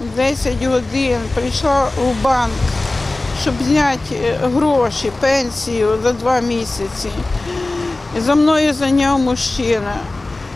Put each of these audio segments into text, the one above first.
10 годин прийшла у банк, щоб зняти е, гроші, пенсію за два місяці. І за мною зайняв мужчина.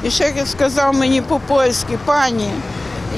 І ще сказав мені по-польськи, пані,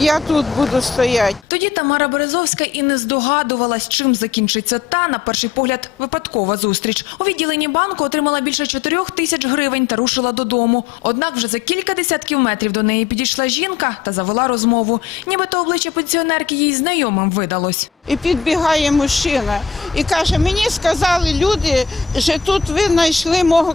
я тут буду стояти. Тоді Тамара Березовська і не здогадувалась, чим закінчиться та, на перший погляд, випадкова зустріч. У відділенні банку отримала більше чотирьох тисяч гривень та рушила додому. Однак вже за кілька десятків метрів до неї підійшла жінка та завела розмову. Нібито обличчя пенсіонерки їй знайомим видалось. І підбігає мужчина і каже, мені сказали люди, що тут ви знайшли мого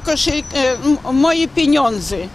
кошель... е, мої піньонзи.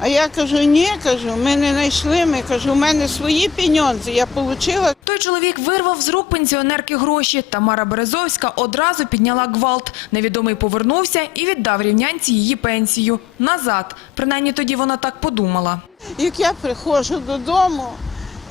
А я кажу, ні, кажу, ми не знайшли, ми кажу, у мене свої піньонзи, я отримала. Той чоловік вирвав з рук пенсіонерки гроші. Тамара Березовська одразу підняла гвалт. Невідомий повернувся і віддав рівнянці її пенсію. Назад. Принаймні тоді вона так подумала. Як я приходжу додому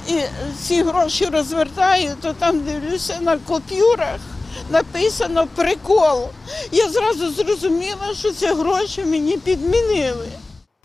і ці гроші розвертаю, то там дивлюся на купюрах. Написано прикол. Я зразу зрозуміла, що ці гроші мені підмінили.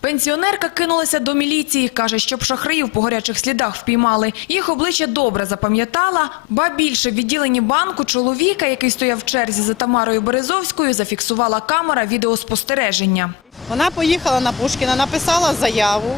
Пенсіонерка кинулася до міліції. Каже, щоб шахраїв по гарячих слідах впіймали. Їх обличчя добре запам'ятала. Ба більше в відділенні банку чоловіка, який стояв в черзі за Тамарою Березовською, зафіксувала камера відеоспостереження. Вона поїхала на Пушкіна, написала заяву.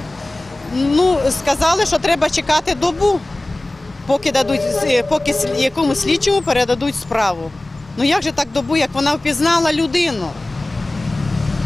Ну, сказали, що треба чекати добу, поки дадуть, е, поки якомусь слідчому передадуть справу. Ну як же так добу, як вона впізнала людину,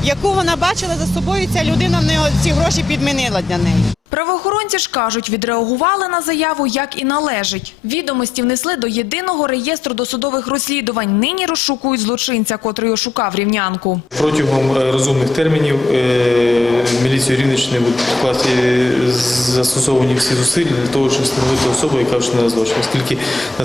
яку вона бачила за собою, ця людина в неї ці гроші підмінила для неї. Правоохоронці ж кажуть, відреагували на заяву, як і належить. Відомості внесли до єдиного реєстру досудових розслідувань. Нині розшукують злочинця, котрий ошукав рівнянку. Протягом е, розумних термінів е, міліцію Рівненщини будуть вкласти е, застосовані всі зусилля для того, щоб встановити особу, яка вчинила злочин. Оскільки на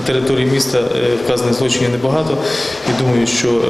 території міста вказаних злочинів небагато, і думаю, що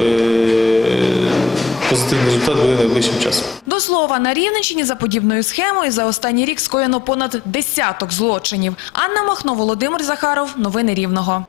позитивний результат буде найближчим часом. До слова, на Рівненщині за подібною схемою за останній рік скоєно понад десяток злочинів. Анна Махно, Володимир Захаров. Новини Рівного.